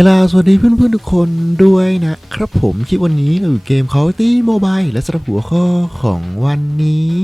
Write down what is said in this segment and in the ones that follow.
กล่าวสวัสดีเพื่อนๆทุกคนด้วยนะครับผมคลิปวันนี้เราอยู่เกม Call of Duty Mobile และสำหรับหัวข้อของวันนี้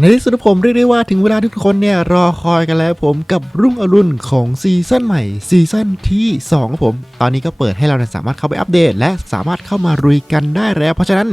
ในที่สุดผมเรียกได้ว่าถึงเวลาทุกคนเนี่ยรอคอยกันแล้วผมกับรุ่งอรุณของซีซั่นใหม่ซีซั่นที่2ครับผม ตอนนี้ก็เปิดให้เราสามารถเข้าไปอัปเดต และสามารถเข้ามารุยกันได้แล้ว เพราะฉะนั้น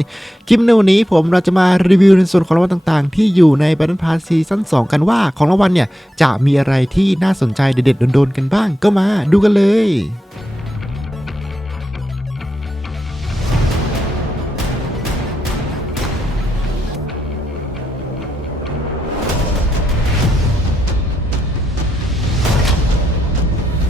คลิปในวันนี้ผมเราจะมารีวิวในส่วนของรางวัลต่างๆ ที่อยู่ใน Battle Pass ซีซั่น2 กันว่าของรางวัลเนี่ยจะมีอะไรที่น่าสนใจเด็ดๆโดนๆกันบ้างก็มาดูกันเลย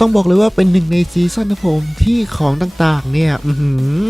ต้องบอกเลยว่าเป็นหนึ่งในซีซั่นนะผมที่ของต่างๆ เนี่ยอื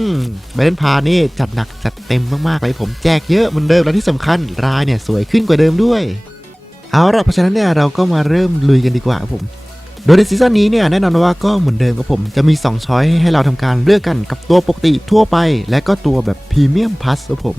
มแบนด์พานี่จัดหนักจัดเต็มมากๆเลยผมแจกเยอะเหมือนเดิมแล้วที่สำคัญรายเนี่ยสวยขึ้นกว่าเดิมด้วย เอาละเพราะฉะนั้นเนี่ยเราก็มาเริ่มลุยกันดีกว่าครับผม โดยในซีซั่นนี้เนี่ยแน่นอนว่าก็เหมือนเดิมครับผมจะมี 2 ช้อยให้เราทำการเลือกกันกับตัวปกติทั่วไป และก็ตัวแบบพรีเมียมพลัสครับผม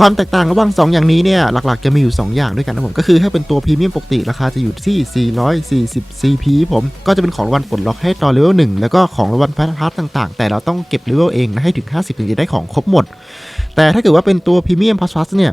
ความแตกต่างระหว่าง 2 อย่างนี้เนี่ยหลักๆจะมีอยู่ 2 อย่างด้วยกันนะผมก็คือถ้าเป็นตัวพรีเมียมปกติราคาจะอยู่ที่ 440 CP ผมก็จะเป็นของรางวัลปลดล็อกให้ตอนเลเวล1แล้วก็ของรางวัลพาร์ทต่างๆ แต่เราต้องเก็บเลเวลเองนะให้ถึง 50 ถึงจะได้ของครบหมด แต่ถ้าเกิดว่าเป็นตัวพรีเมียมพาร์ทเนี่ย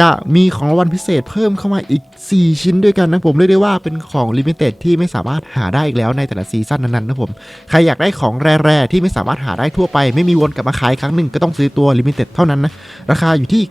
จะมีของรางวัลพิเศษเพิ่มเข้ามาอีก 4 ชิ้นด้วยกันนะผมเรียกได้ว่าเป็นของลิมิเต็ดที่ไม่สามารถหาได้อีกแล้วในแต่ละซีซั่นนั้นๆนะผม ใครอยากได้ของแร่ๆที่ไม่สามารถหาได้ทั่วไปไม่มีวนกลับมาขายครั้งหนึ่งก็ต้องซื้อตัวลิมิเต็ดเท่านั้นนะ ราคาอยู่ที่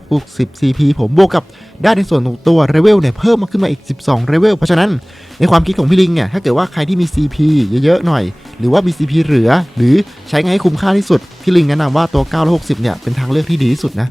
960 CP ผมบวกกับได้ในส่วนของตัวเรเวลเนี่ยเพิ่มมาขึ้นมาอีก 12เรเวลเพราะฉะนั้นในความคิดของพี่ลิงเนี่ยถ้าเกิดว่าใครที่มี CP เยอะๆหน่อย หรือว่ามี CP เหลือ หรือใช้ไงให้คุ้มค่าที่สุดพี่ลิงแนะนำว่าตัว 960 เนี่ยเป็นทางเลือกที่ดีที่สุดนะ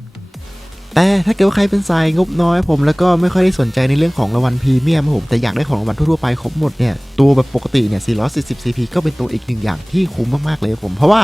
แต่ถ้าเกิดว่าใครเป็นสายงบน้อยผมแล้วก็ไม่ค่อยได้สนใจในเรื่องของรางวัลพรีเมียมผมแต่อยากได้ของรางวัลทั่วๆไปครบหมดเนี่ยตัวแบบปกติเนี่ย 440 CP ก็เป็นตัวอีกหนึ่งอย่างที่คุ้มมากๆเลยผม เพราะว่า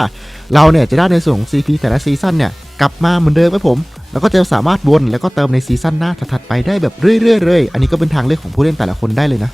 เราเนี่ยจะได้ในส่วนของ CP แต่ละซีซั่นเนี่ยกลับมาเหมือนเดิมครับผม แล้วก็จะสามารถวนแล้วก็เติมในซีซั่นหน้าถัดๆไปได้แบบเรื่อยๆเลยอันนี้ก็เป็นทางเลือกของผู้เล่นแต่ละคนได้เลยนะ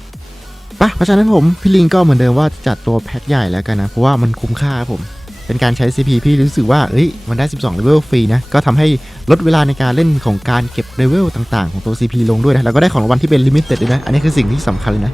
ปะเพราะฉะนั้นผมพี่ลิงก็เหมือนเดิมว่าจัดตัวแพ็คใหญ่แล้วกันนะเพราะว่ามันคุ้มค่าผม เป็นการใช้ CP พี่รู้สึกว่าเอ้ยมันได้ 12เลเวลฟรีนะ ก็ทำให้ลดเวลาในการเล่นของการเก็บเลเวลต่างๆ ของตัว CP ลงด้วยนะ แล้วก็ได้ของรางวัลที่เป็นลิมิเต็ดด้วยนะ อันนี้คือสิ่งที่สำคัญเลยนะ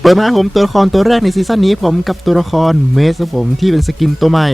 เปิดมาผมตัวละครตัวแรกในซีซั่นนี้ผมกับตัวละครเมสผมที่เป็นสกินตัวใหม่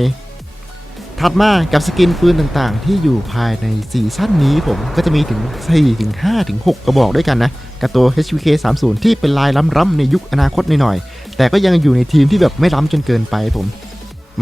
ถัดมากับสกินปืนต่างๆ ที่อยู่ภายในซีซั่นนี้ผมก็จะมีถึง4ถึง5ถึง6กระบอกด้วยกันนะกับตัว HVK 30ที่เป็นลายล้ำๆในยุคอนาคตหน่อยๆแต่ก็ยังอยู่ในทีมที่แบบไม่ล้ำจนเกินไปผม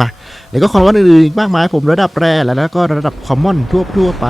มาแล้วก็คอนวันอื่นๆอีกมากมายผมระดับแรแล้วก็ระดับคอมมอนทั่วทั่วๆไป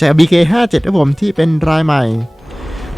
จาก BK57 ครับผมที่เป็นรายใหม่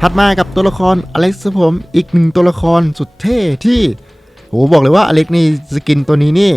ถัดมากับตัวละครอเล็กซ์ผมอีกหนึ่งตัวละครสุดเท่ที่โหบอกเลยว่าอเล็กนี่สกินตัวนี้นี่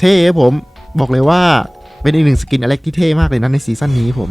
เท่ครับผมบอกเลยว่าเป็นอีกหนึ่งสกินอเล็กที่เท่มากเลยนะในซีซั่นนี้ผม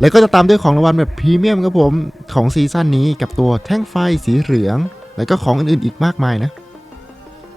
แล้วก็จะตามด้วยของรางวัลแบบพรีเมียมครับผมของซีซั่นนี้กับตัวแท่งไฟสีเหลือง แล้วก็ของอื่นๆอีกมากมายนะ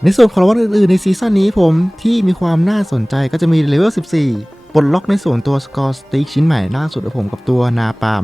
ในส่วนของรางวัลอื่นๆ ในซีซั่นนี้ผมที่มีความน่าสนใจก็จะมีเลเวล 14 ปลดล็อกในส่วนตัวสกอร์สติ๊กชิ้นใหม่ล่าสุดของผมกับตัวนาปาม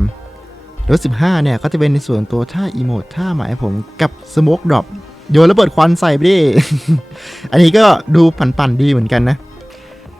เลเวล 15 เนี่ย ก็จะเป็นในส่วนตัวท่าอีโมดท่าหมายผมกับสโมกดรอปโยนระเบิดควันใส่ไปดิ อันนี้ก็ดูปั่นๆดีเหมือนกันนะ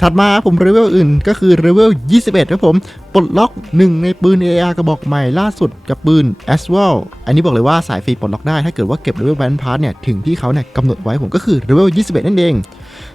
ถัดมาผมเลเวลอื่นก็คือเลเวล 21 ครับผม ปลดล็อกหนึ่งในปืน AR กระบอกใหม่ล่าสุดกับปืน Aswell อันนี้บอกเลยว่าสายฟรีปลดล็อกได้ ถ้าเกิดว่าเก็บเลเวลแบนพาร์ทเนี่ยถึงที่เขาเนี่ยกำหนดไว้ผมก็คือเลเวล 21 นั่นเอง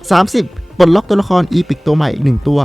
30 ปลดล็อกตัวละคร Epic ตัวใหม่อีก1ตัว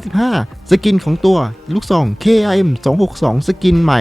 35 สกินของตัวลูกซอง KIM 262 สกินใหม่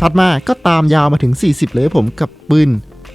ถัดมาก็ตามยาวมาถึง 40 เลยครับผมกับปืน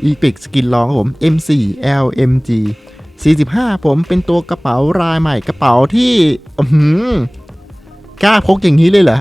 Epic สกินลองครับผม M4 LMG 45 ผมเป็นตัวกระเป๋ารายใหม่กระเป๋าที่อื้อหือกล้าพกอย่างนี้เลยเหรอ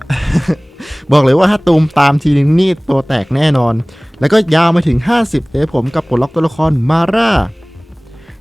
บอกเลยว่าถ้าตูมตามทีนึงนี่ตัวแตกแน่นอน แล้วก็ยาวมาถึง 50เลยผมกับปลดล็อกตัวละครมาร่า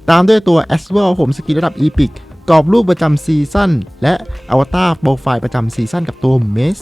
ตามด้วยตัว a s w e l ผมสกินระดับ Epic กกรอบรูปประจำซีซั่นและอวตารโปรไฟล์ประจำซีซั่นกับตัวเมส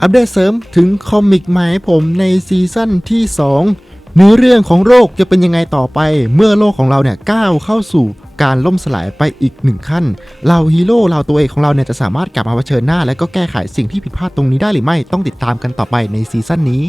อัปเดตเสริมถึงคอมิกใหม่ให้ผมในซีซั่นที่ 2 เนื้อเรื่องของโลกจะเป็นยังไงต่อไป เมื่อโลกของเราเนี่ยก้าวเข้าสู่การล่มสลายไปอีกหนึ่งขั้น เราฮีโร่เราตัวเอกของเราเนี่ยจะสามารถกลับมาเผชิญหน้า และก็แก้ไขสิ่งที่ผิดพลาดตรงนี้ได้หรือไม่ต้องติดตามกันต่อไปในซีซั่นนี้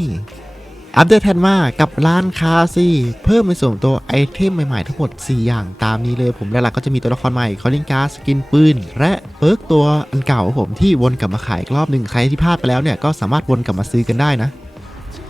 อัปเดตแทนมากับร้านคาสิเพิ่มในส่วนตัวไอเทมใหม่ๆทั้งหมด 4 อย่างตามนี้เลยผมหลักๆก็จะมีตัวละครใหม่คอลิงการ์ดสกินปืน และเปิร์กตัวอันเก่าผมที่วนกลับมาขายอีกรอบหนึ่งใครที่พลาดไปแล้วเนี่ยก็สามารถวนกลับมาซื้อกันได้นะ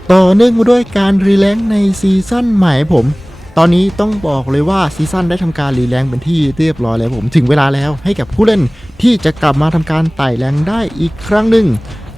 ต่อเนื่องมาด้วยการรีแลงค์ในซีซั่นใหม่ผม ตอนนี้ต้องบอกเลยว่าซีซั่นได้ทำการรีแลงค์เป็นที่เรียบร้อยแล้วผมถึงเวลาแล้วให้กับผู้เล่นที่จะกลับมาทำการไต่แรงได้อีกครั้งหนึ่ง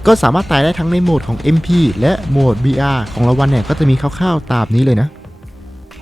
ก็สามารถไตายได้ทั้งในโหมดของ MP และโหมด BR ของรางวัลเนี่ยก็จะมีคร่าวๆตามนี้เลยนะ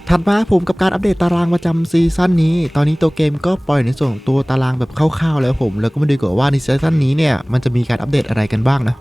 ถัดมาผมกับการอัปเดตตารางประจำซีซั่นนี้ ตอนนี้ตัวเกมก็ปล่อยในส่วนของตัวตารางแบบคร่าวๆแล้วผม แล้วก็มาดูก่อนว่าในซีซั่นนี้เนี่ยมันจะมีการอัปเดตอะไรกันบ้างนะ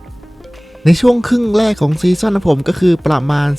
ในช่วงครึ่งแรกของซีซั่นนะผมก็คือประมาณ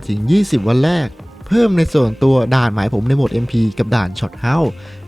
15-20 วันแรก เพิ่มในส่วนตัวด่านหมายผมในโหมด MP กับด่านช็อตเฮา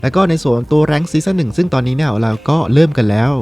แล้วก็ในส่วนตัวแรงซีซั่นหนึ่งซึ่งตอนนี้เนี่ยเราก็เริ่มกันแล้ว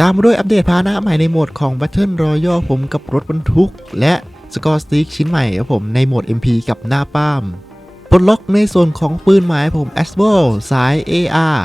ตามมาด้วยอัปเดตพาหนะใหม่ในโหมดของ Battle Royale ผมกับรถบรรทุก และสกอร์สติ๊กชิ้นใหม่ครับผมในโหมด MP กับหน้าป้ามปลดล็อกในส่วนของปืนหมายผม a s b o สาย AR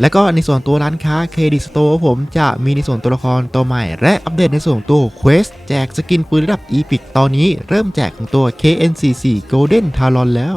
และก็ในส่วนตัวร้านค้า KD Store ผมจะมีในส่วนตัวละครตัวใหม่ และอัปเดตในส่วนตัว Quest แจกสกินปืนระดับ Epic ตอนนี้เริ่มแจกของตัว KN44 Golden Talon แล้ว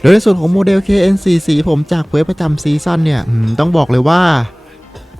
โดยในส่วนของโมเดล KN44 ผมจากเควสประจำซีซั่นเนี่ยต้องบอกเลยว่า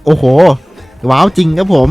โอ้โห ว้าวจริงครับผม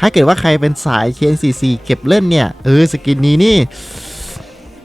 ถ้าเกิดว่าใครเป็นสาย KN44 เก็บเล่นเนี่ย เออ สกินนี้นี่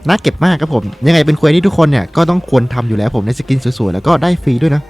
น่าเก็บมากครับผม ยังไงเป็นควสที่ทุกคนเนี่ย ก็ต้องควรทำอยู่แล้วผมในสกินสวยๆ แล้วก็ได้ฟรีด้วยนะ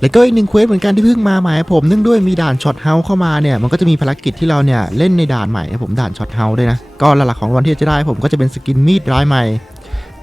แล้วก็อีกหนึ่งเควสเหมือนกันที่เพิ่งมาใหม่ผมเนื่องด้วยมีด่านช็อตเฮาเข้ามาเนี่ยมันก็จะมีภารกิจที่เราเนี่ยเล่นในด่านใหม่ผมด่านช็อตเฮาด้วยนะก็หลักๆของวันที่จะได้ผมก็จะเป็นสกินมีดร้ายใหม่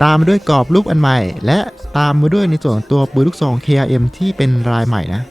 ตามมาด้วยกรอบรูปอันใหม่ และตามมาด้วยในส่วนตัวปืนลูกซอง KRM ที่เป็นรายใหม่นะ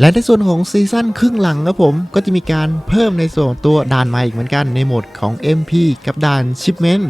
และในส่วนของซีซั่นครึ่งหลังครับผมก็จะมีการเพิ่มในส่วนตัวด่านใหม่อีกเหมือนกันในโหมดของ MP กับด่าน Shipment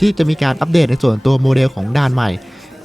ที่จะมีการอัปเดตในส่วนตัวโมเดลของด่านใหม่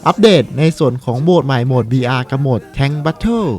อัปเดตในส่วนของโหมดใหม่โหมด BR กับโหมด Tank Battle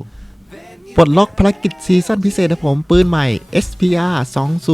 ปลดล็อกภารกิจซีซั่นพิเศษนะผมปืนใหม่ SPR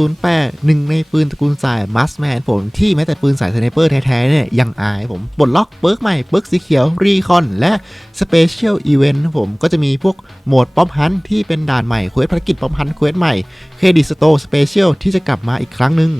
208หนึ่งในปืนตระกูลสาย m a s แมนผมที่แม้แต่ปืนสายสไนเปอร์แท้ๆเนี่ยยังอายผมปลดล็อกเปิร์กใหม่เปิร์กสีเขียว รีคอน และ Special Event นะผมก็จะมีพวกโหมดป๊อปฮันที่เป็นด่านใหม่เควสภารกิจป๊อปฮันเควสใหม่เครดิตสโตร์สเปเชียลที่จะกลับมาอีกครั้งหนึ่ง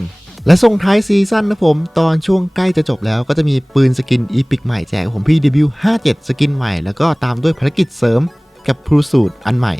และส่งท้ายซีซั่นนะผม ตอนช่วงใกล้จะจบแล้วก็จะมีปืนสกินอีพิกใหม่แจกผมพี่ W57 สกินใหม่ แล้วก็ตามด้วยภารกิจเสริมกับพรูสูตรอันใหม่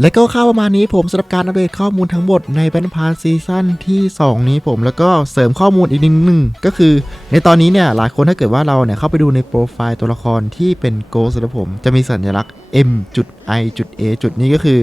และก็เข้าประมาณนี้ผมสำหรับการอัปเดตข้อมูลทั้งหมดในแบนพาซีซั่นที่ 2 นี้ผมแล้วก็เสริมข้อมูลอีกนิดนึงก็คือ ในตอนนี้เนี่ยหลายคนถ้าเกิดว่าเราเนี่ยเข้าไปดูในโปรไฟล์ตัวละครที่เป็นโกสแล้วผมจะมีสัญลักษณ์ M จุด I จุด A จุดนี้ก็คือ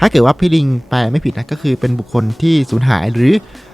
ถ้าเกิดว่าพี่ลิงแปลไม่ผิดนะก็คือเป็นบุคคลที่สูญหาย หรือ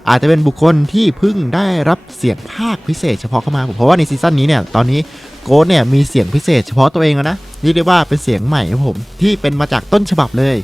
อาจจะเป็นบุคคลที่เพิ่งได้รับเสียงภาคพิเศษเฉพาะเข้ามาผมเพราะว่าในซีซั่นนี้เนี่ยตอนนี้โกดเนี่ยมีเสียงพิเศษเฉพาะตัวเองแล้วนะเรียกได้ว่าเป็นเสียงใหม่ครับผมที่เป็นมาจากต้นฉบับเลย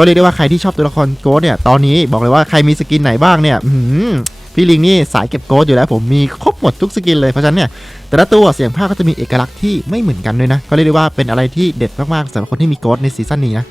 ก็เรียกได้ว่าใครที่ชอบตัวละครโกสเนี่ยตอนนี้บอกเลยว่าใครมีสกินไหนบ้างเนี่ยพี่ลิงนี่สายเก็บโกสอยู่แล้วผมมีครบหมดทุกสกินเลยเพราะฉะนั้นเนี่ยแต่ละตัวเสียงภาคก็จะมีเอกลักษณ์ที่ไม่เหมือนกันด้วยนะ ก็เรียกได้ว่าเป็นอะไรที่เด็ดมากๆสำหรับคนที่มีโกสในซีซั่นนี้นะ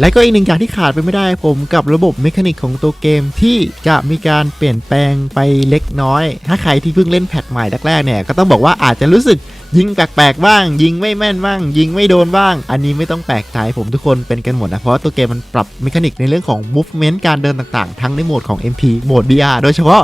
และก็อีกหนึ่งอย่างที่ขาดไปไม่ได้ผมกับระบบเมคานิกของตัวเกมที่จะมีการเปลี่ยนแปลงไปเล็กน้อย ถ้าใครที่เพิ่งเล่นแพทใหม่แรกๆเนี่ยก็ต้องบอกว่าอาจจะรู้สึก ยิงแปลกๆบ้าง ยิงไม่แม่นบ้าง ยิงไม่โดนบ้าง อันนี้ไม่ต้องแปลกใจผมทุกคนเป็นกันหมดนะ เพราะตัวเกมมันปรับเมคานิกในเรื่องของ movement การเดินต่างๆ ทั้งในโหมดของ MP โหมด BR โดยเฉพาะ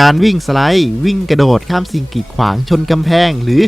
การวิ่งสไลด์วิ่งกระโดดข้ามสิ่งกีดขวางชนกำแพง หรือ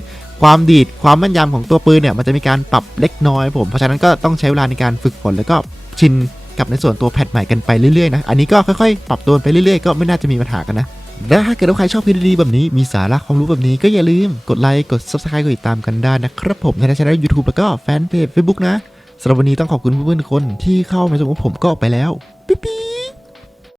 ความดีดความแม่นยำของตัวปืนเนี่ยมันจะมีการปรับเล็กน้อยผมเพราะฉะนั้นก็ต้องใช้เวลาในการฝึกฝนแล้วก็ชินกับในส่วนตัวแพทใหม่กันไปเรื่อยๆนะ อันนี้ก็ค่อยๆ ปรับตัวไปเรื่อยๆ ก็ไม่น่าจะมีปัญหากันนะ และถ้าเกิดว่าใครชอบคลิปดีๆแบบนี้มีสาระความรู้แบบนี้ก็อย่าลืมกดไลค์กด subscribe กดติดตามกันได้นะครับผมในช่องยูทูบแล้วก็แฟนเพจ Facebook นะสำหรับวันนี้ต้องขอบคุณเพื่อนๆคนที่เข้ามาชมกับผมก็ไปแล้วปิ๊ป